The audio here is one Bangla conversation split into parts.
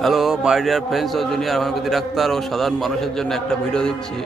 হ্যালো মাই ডিয়ার ফ্রেন্ডস ও জুনিয়র হোমিওপ্যাথি ডাক্তার ও সাধারণ মানুষের জন্য একটা ভিডিও দিচ্ছি।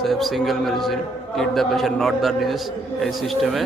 Safe single medicine it the patient not the disease এই সিস্টেমে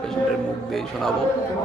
পেশেন্টের মুখ দিয়েই শোনাবো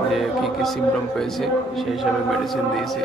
যে কী কী সিমটম পেয়েছি সেই হিসাবে মেডিসিন দিয়েছি।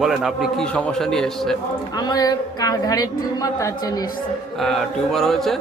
বলেন আপনি কি সমস্যা নিয়ে এসছেন? আমার ঘাড়ের টিউমার তার জন্য এসছে। টিউমার হয়েছে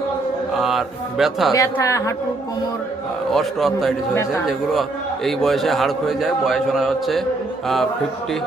আর ব্যথা ব্যথা হাঁটু কোমর। অস্ট অর্থাইটিস হয়েছে যেগুলো এই বয়সে হাড় হয়ে যায়। বয়স হচ্ছে ফিফটি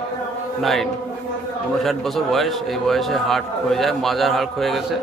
নাইন উনষাট বছর বয়স এই বয়সে হার্ট হয়ে যায় মাজার হাড় হয়ে গেছে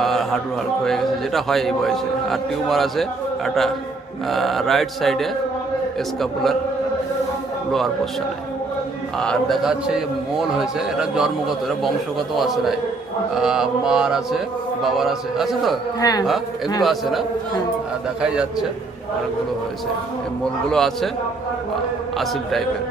আর হাঁটুর হাড় হয়ে গেছে যেটা হয় এই বয়সে। আর টিউমার আছে একটা রাইট সাইডে স্কাপুলার লোয়ার পোর্শনে আর দেখা যাচ্ছে মোল হয়েছে এটা জন্মগত এটা বংশগত আছে নাই। আহ, মার আছে বাবার আছে আছে তো? হ্যাঁ, হ্যাঁ এগুলো আছে না? আহ, দেখাই যাচ্ছে অনেকগুলো হয়েছে। এই মোলগুলো আছে আসিল টাইপের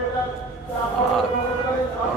আর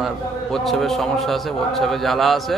ওনার প্রচ্ছবের সমস্যা আছে প্রচ্ছবে জ্বালা আছে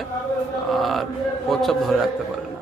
আর প্রচ্ছব ধরে রাখতে পারে না।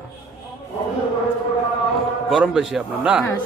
গরম বেশি আপনার না? হ্যাঁ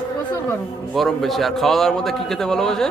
গরম। বেশি আর খাওয়া দাওয়ার মধ্যে কি খেতে ভালোবাসি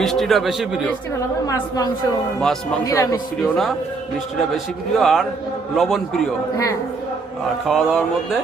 মিষ্টিটা বেশি প্রিয়। মাছ মাংস মাছ মাংস প্রিয় না মিষ্টিটা বেশি প্রিয় আর লবণ প্রিয়। হ্যাঁ। আর খাওয়া দাওয়ার মধ্যে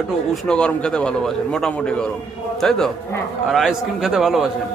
একটু উষ্ণ গরম খেতে ভালোবাসেন মোটামুটি গরম তাই তো? হ্যাঁ। আর আইসক্রিম খেতে ভালোবাসেন?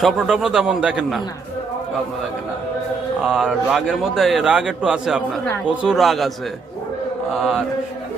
স্বপ্ন টপ্ন তেমন দেখেন না। স্বপ্ন দেখেন না। আর রাগের মধ্যে রাগ একটু আছে আপনার। প্রচুর রাগ। আছে। আর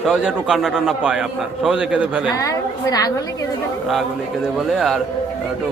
সহজে একটু কান্না টান্না পায় আপনার। সহজে খেতে ফেলেন হ্যাঁ রাগ কেঁদে ফেলি। রাগ হলে কেঁদে বলে আর একটু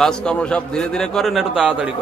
কাজকর্ম সব ধীরে ধীরে করেন একটু তাড়াতাড়ি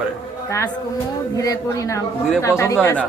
ধীরে করি না ধীরে পছন্দ হয় না?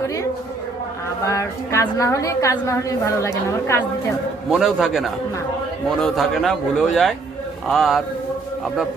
আবার কাজ না হলে কাজ না হলে ভালো লাগে না। আমার কাজ দিতে মনেও থাকে না। মনেও থাকে না ভুলেও যায়। আর আপনার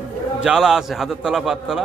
জ্বালা আছে হাতের তলা পাততলা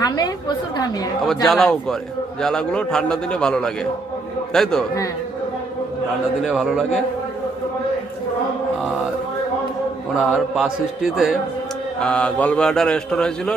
ঘামে প্রচুর ঘামে আবার জ্বালাও। করে। জ্বালাগুলো ঠান্ডা দিলে ভালো লাগে। তাই তো? হ্যাঁ। ঠান্ডা দিলে ভালো লাগে। আর ওনার পাঁচ হিস্ট্রিতে গলব্লাডার স্টোর হয়েছিল।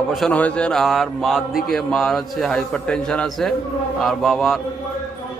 অপারেশন হয়েছেন আর মার দিকে মার হচ্ছে হাইপার টেনশন আছে। আর বাবার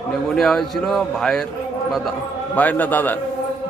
নিউমোনিয়া হয়েছিল ভাইয়ের বা ভাইয়ের না দাদার?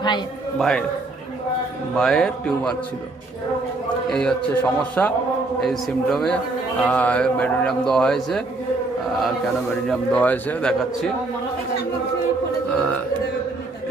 ভাই ভাইয়ের। ভাইয়ের টিউমার ছিল। এই হচ্ছে সমস্যা, এই সিমটমে মেডিনিয়াম দেওয়া হয়েছে। কেন মেডিনিয়াম দেওয়া হয়েছে দেখাচ্ছি।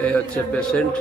এই হচ্ছে পেশেন্ট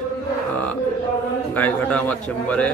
গাইঘাটা আমার চেম্বারে,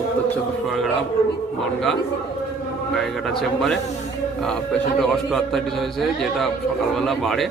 উত্তর চব্বিশ পরগনা, বনগা, গাইঘাটা চেম্বারে। পেশেন্টের অস্ট আর্থাইটিস হয়েছে, যেটা সকালবেলা বাড়ে।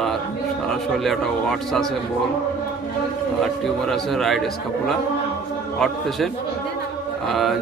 আর সারা শরীরে একটা ওয়াটস আছে বল আর টিউমার আছে রাইট স্কাপুলা হট পেশেন্ট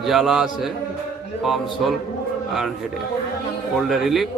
জ্বালা আছে পাম সোল আর হেডে কোল্ডে রিলিফ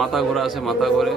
মাথা ঘোরা আছে, মাথা ঘোরে,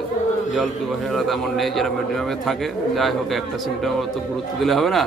জল পিপাসাটা তেমন নেই যেটা মিডিয়ামে থাকে। যাই হোক, একটা সিমটম তো গুরুত্ব দিলে হবে না।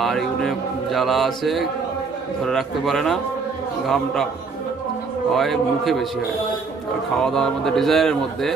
আর ইউনে জ্বালা আছে, ধরে রাখতে পারে না, ঘামটা হয়, মুখে বেশি হয়। আর খাওয়া দাওয়ার মধ্যে ডিজায়ারের মধ্যে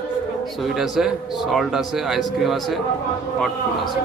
সুইট আছে সল্ট আছে আইসক্রিম আছে হট ফুড আছে।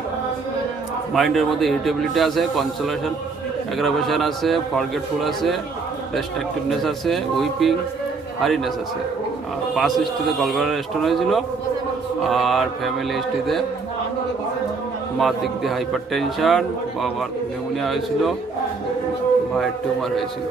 মাইন্ডের মধ্যে ইরিটেবিলিটি আছে কনসোলেশন অ্যাগ্রাভেশন আছে ফরগেটফুল আছে রেস্ট্রাকটিভনেস আছে উইপিং হারিনেস আছে। আর পাঁচ হিস্ট্রিতে গলবারের স্টোন হয়েছিল, আর ফ্যামিলি হিস্ট্রিতে মার দিক দিয়ে হাইপার টেনশন বাবার নিউমোনিয়া হয়েছিল, ভাইয়ের টিউমার হয়েছিল।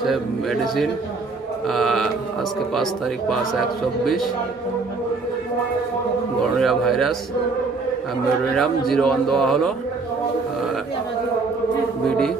সে মেডিসিন আজকে পাঁচ তারিখ পাঁচ এক চব্বিশ গনোরিয়া ভাইরাস মেরোনিরাম জিরো ওয়ান দেওয়া হলো বিডি।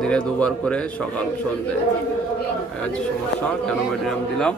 দিনে দুবার করে সকাল সন্ধে আজ সমস্যা, কেন মেডিরাম দিলাম?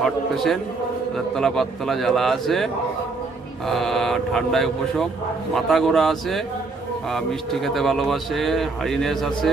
হট পেশেন্ট তলা পাততলা জ্বালা আছে ঠান্ডায় উপশম, মাথা ঘোরা আছে মিষ্টি খেতে ভালোবাসে হারিনেস আছে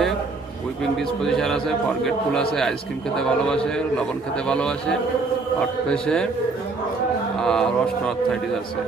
উইপিং ডিসপোজিশন আছে ফরগেট ফুল আছে আইসক্রিম খেতে ভালোবাসে, লবণ খেতে ভালোবাসে হট পেশেন্ট আর অস্ট্রোআর্থাইটিস আছে।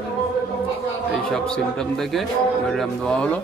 এইসব সিমটম দেখে মেডিয়াম দেওয়া হলো।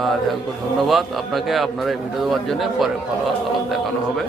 আর ধন্যবাদ। আপনাকে আপনারা এই ভিডিও দেওয়ার জন্য পরে ফলো আবার দেখানো হবে।